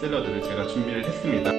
샐러드를 제가 준비를 했습니다.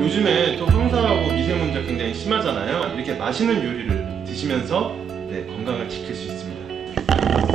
요즘에 또 황사하고 미세먼지가 굉장히 심하잖아요. 이렇게 맛있는 요리를 드시면서 네, 건강을 지킬 수 있습니다.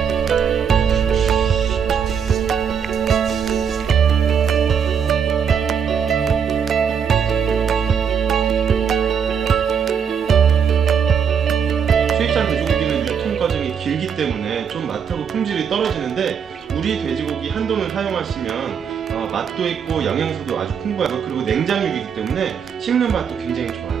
수입산 돼지고기는 유통 과정이 길기 때문에 좀 맛하고 품질이 떨어지는데 우리 돼지고기 한돈을 사용하시면 어, 맛도 있고 영양소도 아주 풍부하고 그리고 냉장육이기 때문에 씹는 맛도 굉장히 좋아요.